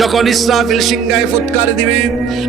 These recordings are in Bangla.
যখন ইসরাফিল সিংহায় ফুৎকার দিবে,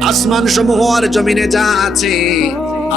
আসমান সমূহ আর জমিনে যা আছে,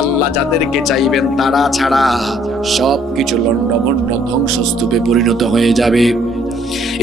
আল্লাহ যাদেরকে চাইবেন তারা ছাড়া সব কিছু লন্ডভন্ড ধ্বংসস্তূপে পরিণত হয়ে যাবে।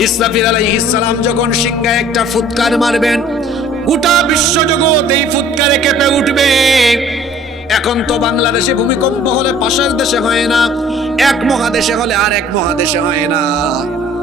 ইসরাফিল আলাইহিস সালাম যখন সিংহায় একটা ফুৎকার মারবেন, গোটা বিশ্বজগৎ এই ফুৎকারে কেঁপে উঠবে। এখন তো বাংলাদেশে ভূমিকম্প হলে পাশের দেশে হয় না, এক মহাদেশে হলে আর এক মহাদেশে হয় না।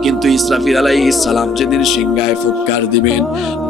কিন্তু ইসরাফিল আলাইহিস সালাম যেদিন সিংহায় ফুৎকার দিবেন,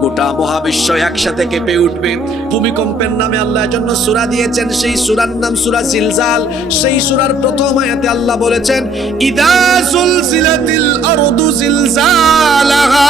গোটা মহাবিশ্ব একসাথে কেঁপে উঠবে। ভূমিকম্পের নামে আল্লাহ জন্য সূরা দিয়েছেন, সেই সূরার নাম সূরা জিলজাল। সেই সূরার প্রথম আয়াতে আল্লাহ বলেছেন, ইদা সুলসিলাতিল আরদু জিলজালাহা।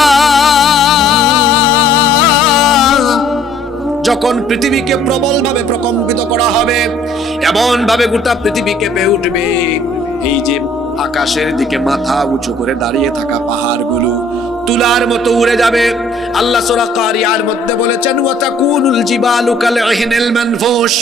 যখন পৃথিবীকে প্রবলভাবে প্রকম্পিত করা হবে এমন ভাবে গোটা পৃথিবী কেঁপে উঠবে। এই যে আকাশের দিকে মাথা উঁচু করে দাঁড়িয়ে থাকা পাহাড়গুলো তুলার মতো উড়ে যাবে। আল্লাহ সোরা কারিয়ার মধ্যে বলেছেন, ওয়াতাকুনুল জিবালু কাল ইহনিল মানফুস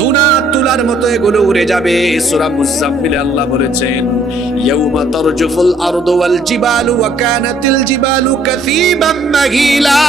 দুনা তুলার মতো এগুলো উড়ে যাবে, সূরা মুজাম্মিল আল্লাহ বলেছেন, ইয়াউমা তারজুফুল আরদু ওয়াল জিবালু ওয়া কানাতিল জিবালু কাসীবাম মাহিলা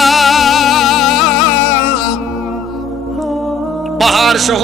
পাহাড় সহ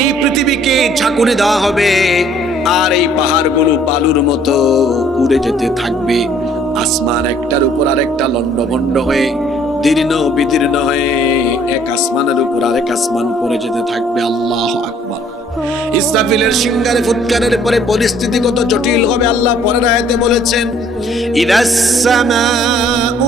এই পৃথিবীকে ঝাঁকুনি দেওয়া হবে। আর এই পাহাড়গুলো বালুর মতো উড়ে যেতে থাকবে। আসমান একটার উপর আর একটা লণ্ডভণ্ড হয়ে, দীর্ণ বিদীর্ণ হয়ে এক আসমানের উপর আর এক আসমান পরে যেতে থাকবে। আল্লাহ আকবর। ইসরাফিলের সিঙ্গারে ফুৎকারের পরে পরিস্থিতি কত জটিল হবে আল্লাহ পরের আয়াতে বলেছেন ইদাসসামা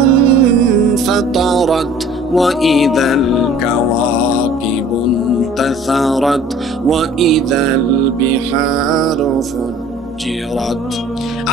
উম ওয়া ইদাল কাওয়াকিবুন তাসারাত। وإذا البحار فجرت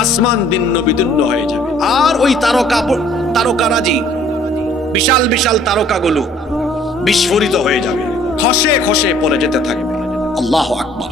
আসমান দিন্ন বিদীর্ণ হয়ে যাবে আর ওই তারকা তারকারাজি বিশাল বিশাল তারকাগুলো বিস্ফোরিত হয়ে যাবে খসে খসে পড়ে যেতে থাকবে আল্লাহ আকবার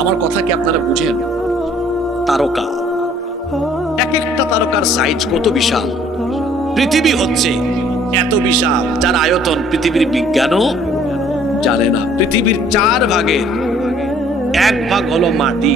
আমার কথা কি আপনারা বুঝেন তারকা এক একটা তারকার সাইজ কত বিশাল পৃথিবী হচ্ছে এত বিশাল যার আয়তন পৃথিবীর বিজ্ঞানও জানে না। পৃথিবীর চার ভাগের এক ভাগ হলো মাটি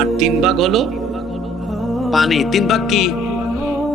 আর তিন ভাগ হলো পানি। তিন ভাগ কি?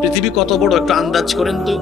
পৃথিবী কত বড় একটু আন্দাজ করেন তো।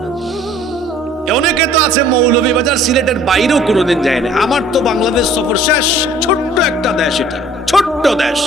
অনেকে তো আছে মৌলভীবাজার, সিলেটের বাইরেও কোনোদিন যায় না। আমার তো বাংলাদেশ সফর শেষ। ছোট্ট একটা দেশ এটা, ছোট্ট দেশ।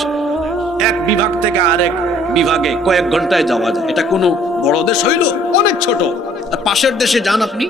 এক বিভাগ থেকে আরেক বিভাগে কয়েক ঘন্টায় যাওয়া যায়। এটা কোনো বড় দেশ হইল, অনেক ছোট। আর পাশের দেশে যান আপনি?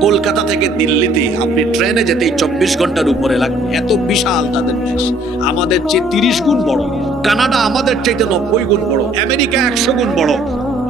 কলকাতা থেকে দিল্লিতে আপনি ট্রেনে যেতেই চব্বিশ ঘণ্টার উপরে লাগবে। এত বিশাল তাদের দেশ। আমাদের চেয়ে তিরিশ গুণ বড়। কানাডা আমাদের চাইতে নব্বই গুণ বড়। আমেরিকা একশো গুণ বড়।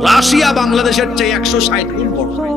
রাশিয়া বাংলাদেশের চেয়ে একশো ষাট গুণ বড়।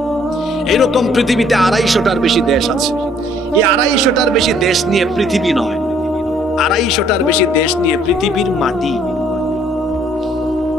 এরকম পৃথিবীতে আড়াইশোটার বেশি দেশ আছে। এই আড়াইশোটার বেশি দেশ নিয়ে পৃথিবী নয়। আড়াইশোটার বেশি দেশ নিয়ে পৃথিবীর মাটি।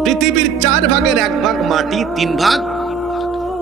পৃথিবীর চার ভাগের এক ভাগ মাটি, তিন ভাগ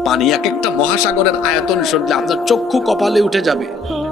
পানি এক একটা মহাসাগরের আয়তন শুনলে আপনার চক্ষু কপালে উঠে যাবে।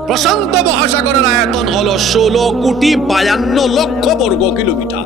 প্রশান্ত মহাসাগরের আয়তন হলো ষোলো কোটি বায়ান্ন লক্ষ বর্গ কিলোমিটার।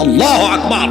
আল্লাহ আকবার।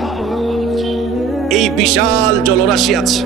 এই বিশাল জলরাশি আছে,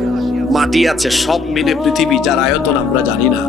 মাটি আছে, সব মিলে পৃথিবী যার আয়তন আমরা জানি না।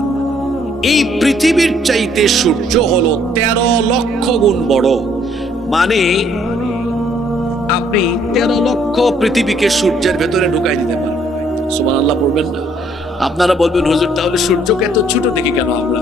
এই পৃথিবীর চাইতে সূর্য হলো তেরো লক্ষ গুণ বড়। মানে আপনি তেরো লক্ষ পৃথিবীকে সূর্যের ভেতরে ঢুকাই দিতে পারেন সুমান আল্লাহ পড়বেন না। আপনারা বলবেন, হুজুর, তাহলে সূর্যকে এত ছোট দেখি কেন আমরা?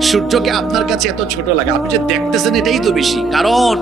সূর্যকে আপনার কাছে এত ছোট লাগে। আপনি যে দেখতেছেন, এটাই তো বেশি। কারণ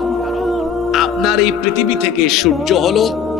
আপনার এই পৃথিবী থেকে সূর্য হলো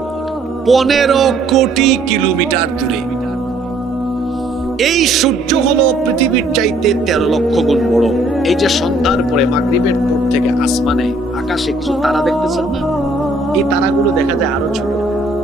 পনেরো কোটি কিলোমিটার দূরে। এই সূর্য হলো পৃথিবীর চাইতে তেরো লক্ষ গুণ বড়। এই যে সন্ধ্যার পরে মাগরিবের পর থেকে আসমানে আকাশে কিছু তারা দেখতেছেন না? এই তারাগুলো দেখা যায় আরও ছোট।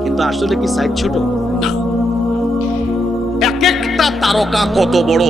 কিন্তু আসলে কি সাইজ ছোট? না। তারকা কত বড়?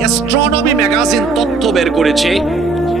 অ্যাস্ট্রোনমি ম্যাগাজিন তথ্য বের করেছে।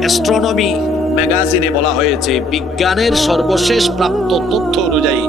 অ্যাস্ট্রোনমি ম্যাগাজিনে বলা হয়েছে, বিজ্ঞানের সর্বশেষ প্রাপ্ত তথ্য অনুযায়ী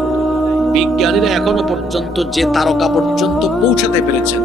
বিজ্ঞানীরা এখনও পর্যন্ত যে তারকা পর্যন্ত পৌঁছাতে পেরেছেন,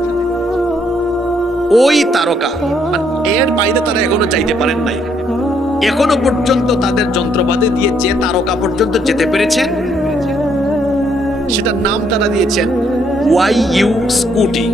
ওই তারকা মানে এর বাইরে তারা এখনও চাইতে পারেন নাই। এখনও পর্যন্ত তাদের যন্ত্রপাতি দিয়ে যে তারকা পর্যন্ত যেতে পেরেছেন, সেটার নাম তারা দিয়েছেন Y U scooty.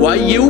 Y U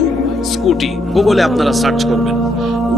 scooty. গুগলে আপনারা সার্চ করবেন।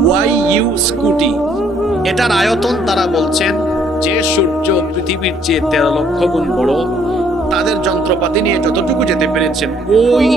Y U scooty. এটার আয়তন তারা বলছেন যে সূর্য পৃথিবীর চেয়ে তেরো লক্ষ গুণ বড়। তাদের যন্ত্রপাতি নিয়ে যতটুকু যেতে পেরেছেন, ওই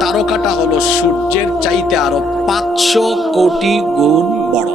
তারকাটা হলো সূর্যের চাইতে আরও পাঁচশো কোটি গুণ বড়।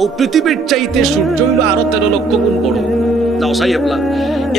ও পৃথিবীর চাইতে সূর্য হইল আরও তেরো লক্ষ গুণ বড়। তাও সাই এবলা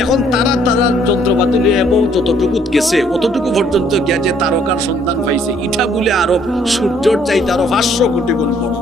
এখন তারা তারা যন্ত্রপাতি নিয়ে এবং যতটুকু গেছে, অতটুকু পর্যন্ত গিয়া যে তারকার সন্ধান পাইছে। ইটা বলে আরও সূর্যর চাইতে আরও পাঁচশো কোটি গুণ বড়।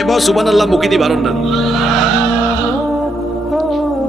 এবার সুবান আল্লাহ মুখি পারন না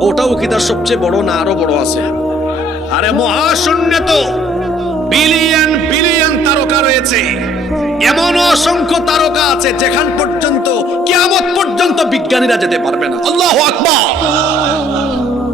ওটাও কি তার সবচেয়ে বড় না আরও বড় আছে। আরে মহাশূন্য তো বিলিয়ন বিলিয়ন তারকা রয়েছে। এমন অসংখ্য তারকা আছে যেখান পর্যন্ত কিয়ামত পর্যন্ত বিজ্ঞানীরা যেতে পারবে না। আল্লাহ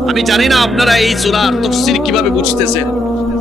আমি জানি না আপনারা এই সূরার তাফসীর কীভাবে বুঝতেছেন।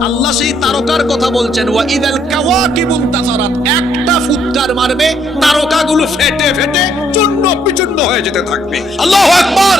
আল্লাহ সেই তারকার কথা বলছেন, ওয়া ইদাল কাওয়াকিবুন তাসারাত একটা ফুৎকার মারবে, তারকাগুলো ফেটে ফেটে চূর্ণ বিচূর্ণ হয়ে যেতে থাকবে। আল্লাহু আকবার।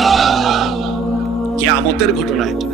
কিয়ামতের ঘটনা এটা।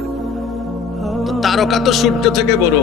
তারকা তো সূর্য থেকে বড়।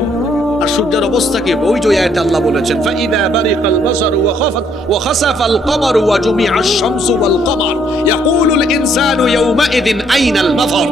আর সূর্যের অবস্থা কি? ওই যে আয়াতে আল্লাহ বলেছেন, ফাইদা বারিকাল বাসারু ওয়া খাফাত ওয়া খাসাফাল কমারু ওয়া জুমিআ আশ-শামসু ওয়াল কমার ইয়াকুলুল ইনসানু ইয়াউমাইযিন আইনাল মাফার।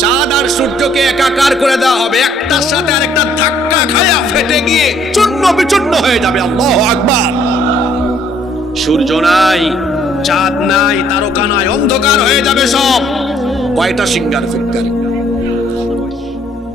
চাঁদ আর সূর্যকে একাকার করে দেওয়া হবে, একটার সাথে আরেকটা ধাক্কা খায়া ফেটে গিয়ে চূর্ণ বিচূর্ণ হয়ে যাবে। আল্লাহু আকবার। সূর্য নাই, চাঁদ নাই, তারকা নাই, অন্ধকার হয়ে যাবে সব। কয়টা সিঙ্গার ফুটকার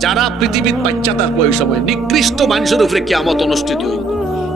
যারা পৃথিবীর বাচ্চা থাকব ওই সময় নিকৃষ্ট মানুষের উপরে কিয়ামত অনুষ্ঠিত হইব।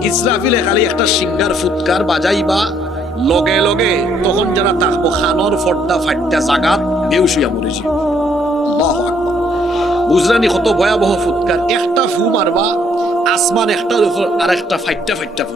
ইসরাফিলে খালি একটা সিঙ্গার ফুৎকার বাজাইবা, লগে লগে তখন যারা থাকব খানর ফর্দা ফাট্টা জাগাত বেউসিয়া মরেছে। বুঝরানি কত ভয়াবহ ফুৎকার? একটা ফু মারবা, আসমান একটার উপর আর একটা ফাইটটা ফাইটটা ফু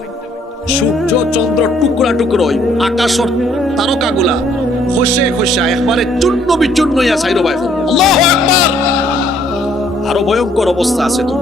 সূর্য, চন্দ্র টুকরা টুকরো আকাশর তারকাগুলা খসে খসা একবারে চূর্ণ বিচূর্ণ ইয়া সাইরো বাইফ আল্লাহু আকবার! আরও ভয়ঙ্কর অবস্থা আছে তো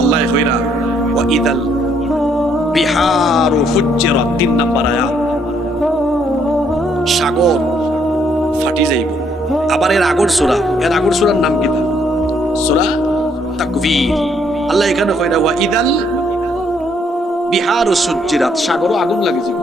আল্লাহ হইরা ইদাল তিন নাম্বার আয়াত। সাগর ফাটি যাইব। আবার এর আগর সূরা এর আগর নাম কি সূরা তাকবীর। আল্লাহ এখানে কইরা ইদাল বিহারু সাগরও আগুন লাগে যাব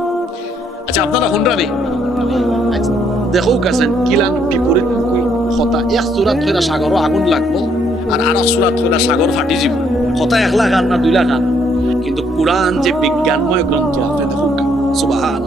আচ্ছা আপনারা আচ্ছা, দেখো কাছেন কিলান বিপরীত হতা এক চূড়াত হইরা আগুন লাগবো। আর আর চূড়াত হইরা সাগর ফাটি যাব। হতা একলা খান না দুইলা খান কিন্তু কোরআন যে বিজ্ঞানময় গ্রন্থ আপনি দেখুন। সুবাহান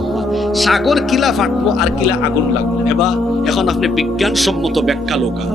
সাগর কিলা ফাটবো আর কিলা আগুন লাগবো। এবার এখন আপনি বিজ্ঞানসম্মত ব্যাখ্যা লোকা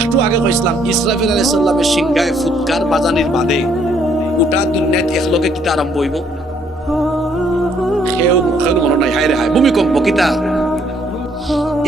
একটু আগে কইছিলাম, ইসরাফিল আলাইসাল্লামের সিংহায় ফুৎকার বাজানির বাদে গোটা দুনিয়াত একলগে কিতা আরম্ভ হইব? সেও সেও মনে নাই। হায় রে হায়, ভূমিকম্প কিতা?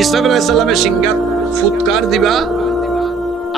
ইসলাম আলাইসাল্লামের সিংহাত ফুৎকার দিবা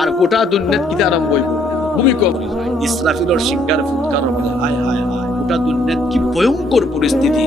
আর গোটা দুনিয়াত কিতা আরম্ভ হইব? ভূমিকম্প। ইসরাফিলর সিংহার ফুৎকার হায় হায় হায়। গোটা দুনিয়াত কি ভয়ঙ্কর পরিস্থিতি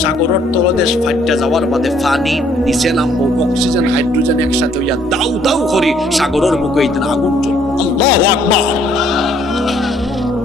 সাগরের তলদেশ ফাইটটা যাওয়ার বাদে পানি নিচে নামবো অক্সিজেন, হাইড্রোজেন একসাথে হইয়া দাউ দাউ করি সাগরের মুখে ইতেন আগুন আল্লাহু আকবার।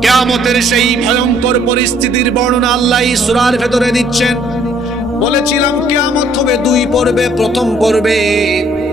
কেয়ামতের সেই ভয়ঙ্কর পরিস্থিতির বর্ণনা আল্লাহ সুরার ভেতরে দিচ্ছেন। বলেছিলাম, কেয়ামত হবে দুই পর্বে, প্রথম পর্বে।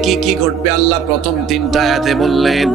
কি কি ঘটবে? আল্লাহ প্রথম তিনটা আয়াতে বললেন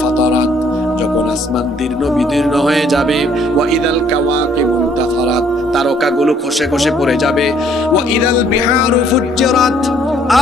ফাতারাত। যখন আসমান দীর্ণ বিদীর্ণ হয়ে যাবে ওয়া ইদাল কাওয়াকিবুন তাফারাত। তারকাগুলো খসে খসে পড়ে যাবে ওয়া ইদাল বিহারু ফুজ্জিরাত।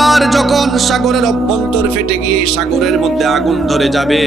আর যখন সাগরের অভ্যন্তর ফেটে গিয়ে সাগরের মধ্যে আগুন ধরে যাবে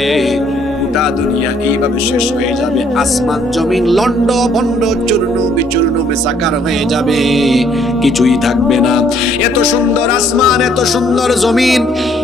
গোটা দুনিয়া এইভাবে শেষ হয়ে যাবে। আসমান, জমিন লন্ড ভন্ড চূর্ণ, বিচূর্ণ মেসাকার হয়ে যাবে। কিছুই থাকবে না। এত সুন্দর আসমান, এত সুন্দর জমিন,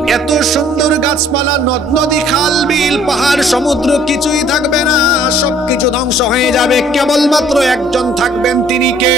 এত সুন্দর গাছপালা, নদ, নদী, খাল, বিল, পাহাড়, সমুদ্র, কিছুই থাকবে না। সবকিছু ধ্বংস হয়ে যাবে। কেবলমাত্র একজন থাকবেন তিনি কে?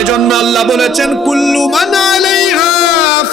এজন্য আল্লাহ বলেছেন, কুল্লু মান আলাইহা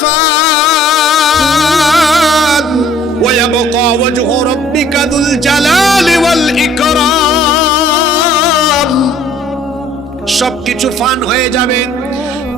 ফান ويبقى وجه ربك ذو الجلال والإكرام সবকিছু ফান হয়ে যাবে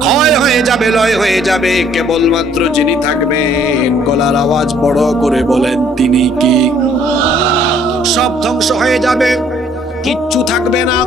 ক্ষয় হয়ে যাবে লয় হয়ে যাবে কেবলমাত্র যিনি থাকবেন গলার আওয়াজ বড় করে বলেন তিনি কি সব ধ্বংস হয়ে যাবে কিচ্ছু থাকবে না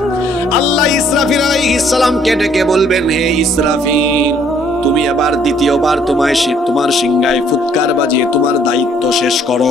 আল্লাহ ইসরাফিল আলাইহিস সালামকে ডেকে বলবেন হে ইসরাফিল তুমি এবার দ্বিতীয়বার তোমায় তোমার সিংহায় ফুৎকার বাজিয়ে তোমার দায়িত্ব শেষ করো।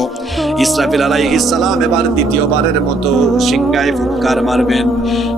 ইসরাফিল আলাইহিস সালাম এবার দ্বিতীয়বারের মতো সিংহায় ফুৎকার মারবেন।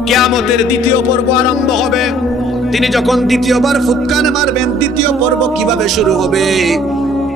কিয়ামতের দ্বিতীয় পর্ব আরম্ভ হবে। তিনি যখন দ্বিতীয়বার ফুৎকার মারবেন, দ্বিতীয় পর্ব কীভাবে শুরু হবে?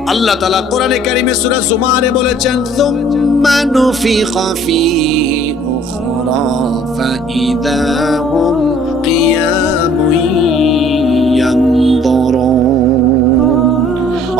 আল্লাহ তালা কোরআনে কারিমে সুরা জুমারে বলেছেন, সুম্মা নুফিখা ফীহি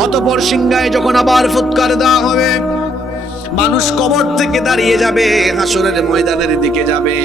অতঃপর সিংহায় যখন আবার ফুৎকার দেওয়া হবে, মানুষ কবর থেকে দাঁড়িয়ে যাবে, হাসরের ময়দানের দিকে যাবে।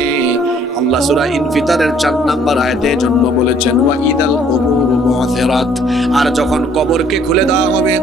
আল্লাহ সূরা ইনফিতারের 4 নাম্বার আয়াতে জন্য বলেছেন, ওয়া ইদাল কবুর মুআথিরাত আর যখন কবরকে খুলে দেওয়া হবে,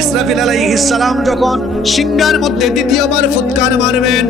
ইসরাফিল আলাইহিস সালাম যখন সিংহার মধ্যে দ্বিতীয়বার ফুৎকার মারবেন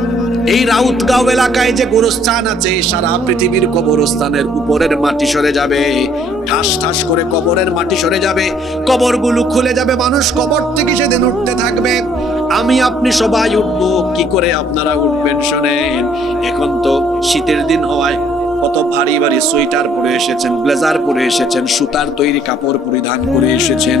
এই রাউতগাঁও এলাকায় যে গোরস্থান আছে, সারা পৃথিবীর কবরস্থানের উপরের মাটি সরে যাবে। ঠাস ঠাস করে কবরের মাটি সরে যাবে। কবরগুলো খুলে যাবে। মানুষ কবর থেকে সেদিন উঠতে থাকবে। আমি, আপনি সবাই উঠবো। কি করে আপনারা উঠবেন শোনেন? এখন তো শীতের দিন হওয়ায় কত ভারী ভারী সোয়েটার পরে এসেছেন, ব্লেজার পরে এসেছেন, সুতার তৈরি কাপড় পরিধান করে এসেছেন।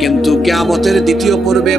কিন্তু কেয়ামতের দ্বিতীয় পর্বে,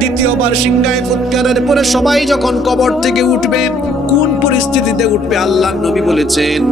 দ্বিতীয়বার সিংহায় ফুৎকারের পরে সবাই যখন কবর থেকে উঠবে, কোন পরিস্থিতিতে উঠবে আল্লাহ নবী বলেছেন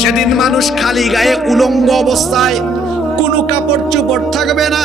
সেদিন মানুষ খালি গায়ে উলঙ্গ অবস্থায় কোনো কাপড় চোপড় থাকবে না,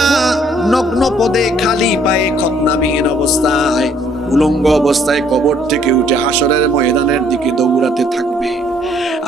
নগ্ন পদে খালি পায়ে খতনাবিহীন অবস্থায়। উলঙ্গ অবস্থায় কবর থেকে উঠে হাসরের ময়দানের দিকে দৌড়াতে থাকবে।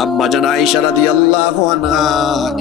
আম্মা জান আয়েশা রাদিয়াল্লাহু আনহা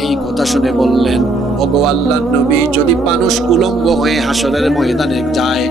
এই কথা শুনে বললেন, ওগো আল্লাহ নবী, যদি মানুষ উলঙ্গ হয়ে হাসরের ময়দানে যায়,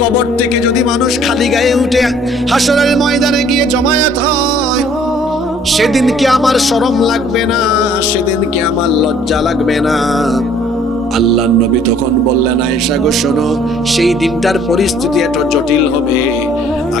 কবর থেকে যদি মানুষ খালি গায়ে উঠে হাসরের ময়দানে গিয়ে জমায়েত হয় সেদিন কি আমার শরম লাগবে না সেদিন কি আমার লজ্জা লাগবে না। আল্লাহ নবী তখন বললেন, আয়েশা গো, শোনো, সেই দিনটার পরিস্থিতি এত জটিল হবে।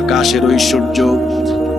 আকাশের ঐশ্বর্য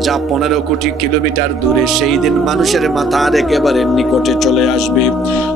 যা পনেরো কোটি কিলোমিটার দূরে, সেই দিন মানুষের মাথার একেবারে নিকটে চলে আসবে।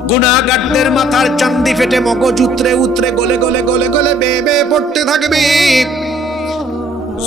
গুণাগারদের মাথার চান্দি ফেটে মগজ উতরে উতরে গলে গলে গলে গলে বেয়ে পড়তে থাকবে।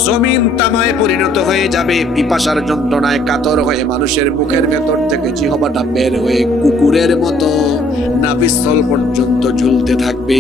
জমিন তামায় পরিণত হয়ে যাবে। পিপাসার যন্ত্রণায় কাতর হয়ে মানুষের মুখের ভেতর থেকে জিহবাটা বের হয়ে কুকুরের মতো নাভিস্থল পর্যন্ত ঝুলতে থাকবে।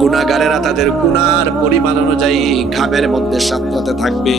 গুণাগারেরা তাদের গুনার পরিমাণ অনুযায়ী ঘামের মধ্যে সাঁতরাতে থাকবে।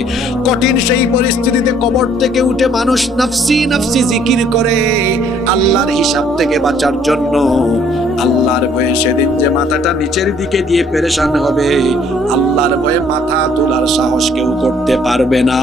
কঠিন সেই পরিস্থিতিতে কবর থেকে উঠে মানুষ নাফসি নাফসি জিকির করে আল্লাহর হিসাব থেকে বাঁচার জন্য। আল্লাহর ভয়ে সেদিন যে মাথাটা নিচের দিকে দিয়ে পেরেশান হবে, আল্লাহর ভয়ে মাথা তোলার সাহস কেউ করতে পারবে না।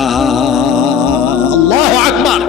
আল্লাহু আকবার।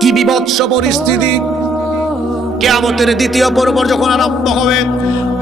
কি বিভৎস পরিস্থিতি। কেয়ামতের দ্বিতীয় পর্ব যখন আরম্ভ হবে,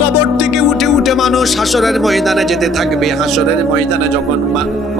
কবর থেকে উঠে উঠে মানুষ হাসরের ময়দানে যেতে থাকবে। হাসরের ময়দানে যখন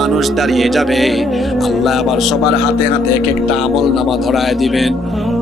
মানুষ দাঁড়িয়ে যাবে, আল্লাহ আবার সবার হাতে হাতে এক একটা আমল নামা ধরায় দিবেন।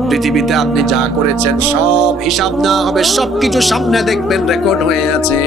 পৃথিবীতে আপনি যা করেছেন সব হিসাব না হবে, সবকিছু সামনে দেখবেন, রেকর্ড হয়ে আছে।